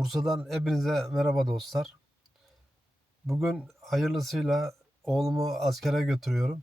Bursa'dan hepinize merhaba dostlar. Bugün hayırlısıyla oğlumu askere götürüyorum.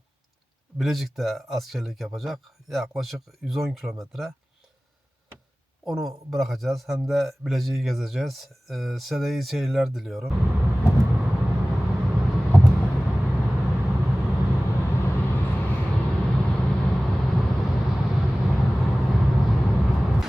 Bilecik'te askerlik yapacak. Yaklaşık 110 kilometre. Onu bırakacağız. Hem de Bilecik'i gezeceğiz. Ee, size de iyi seyirler diliyorum.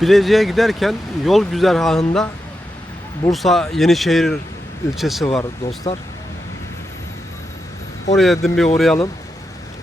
Bilecik'e giderken yol güzergahında Bursa Yenişehir ilçesi var dostlar. Oraya dedim bir uğrayalım.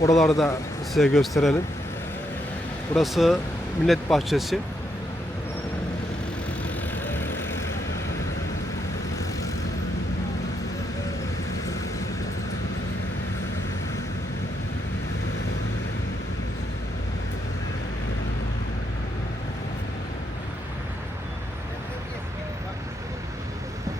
Oraları da size gösterelim. Burası Millet Bahçesi.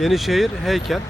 Yenişehir heykel.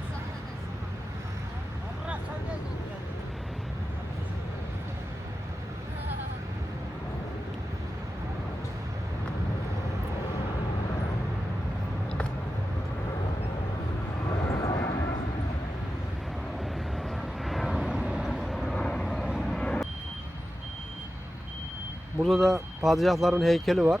Burada da padişahların heykeli var.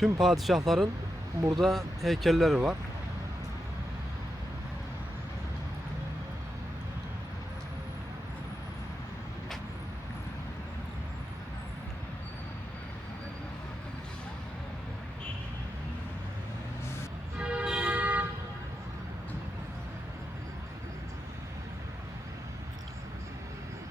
Tüm padişahların burada heykelleri var.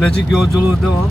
Bilecik yolculuğu devam.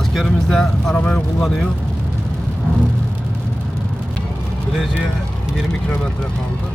Askerimiz de arabayı kullanıyor. Bilecik'e 20 kilometre kaldı.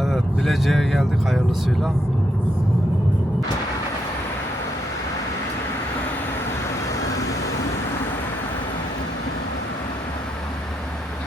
Evet, Bilecik'e geldik hayırlısıyla.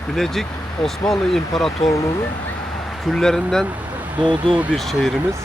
Bilecik Osmanlı İmparatorluğu'nun küllerinden doğduğu bir şehrimiz.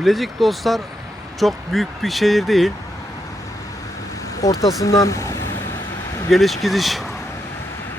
Bilecik dostlar çok büyük bir şehir değil. Ortasından geliş gidiş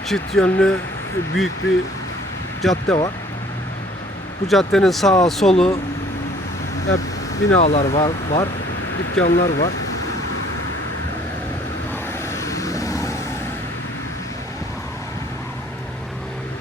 çift yönlü büyük bir cadde var. Bu caddenin sağı solu hep binalar var, var, dükkanlar var.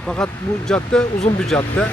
Fakat bu cadde uzun bir cadde.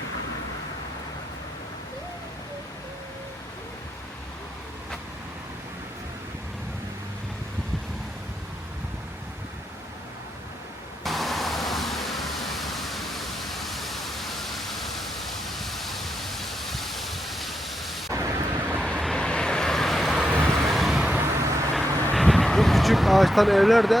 Yatan evler de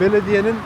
belediyenin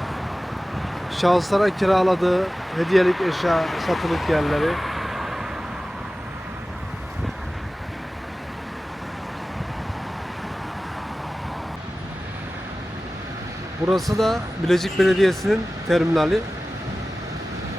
şahıslara kiraladığı hediyelik eşya satılık yerleri. Burası da Bilecik Belediyesi'nin terminali.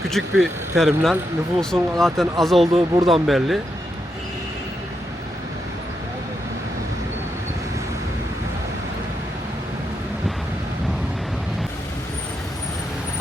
Küçük bir terminal. Nüfusun zaten az olduğu buradan belli.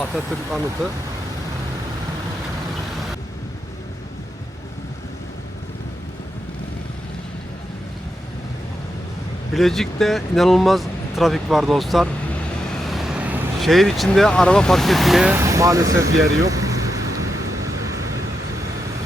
Atatürk anıtı. Bilecik'te inanılmaz trafik var dostlar. Şehir içinde araba park etmeye maalesef yer yok.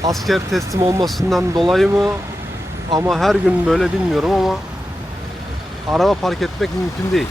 Asker teslim olmasından dolayı mı ama her gün böyle bilmiyorum ama araba park etmek mümkün değil.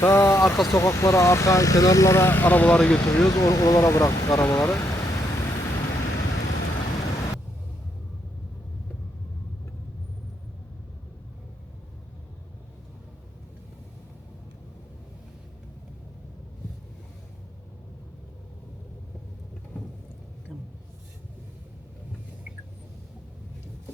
Ta arka sokaklara, arka kenarlara arabaları götürüyoruz. Or- Oralara bıraktık arabaları.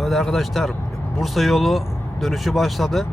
Evet arkadaşlar Bursa yolu dönüşü başladı.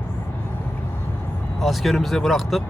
Askerimizi bıraktık.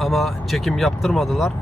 Ama çekim yaptırmadılar.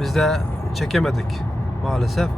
Biz de çekemedik maalesef.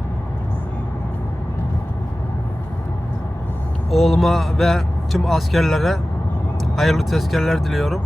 Oğluma ve tüm askerlere hayırlı tezkerler diliyorum.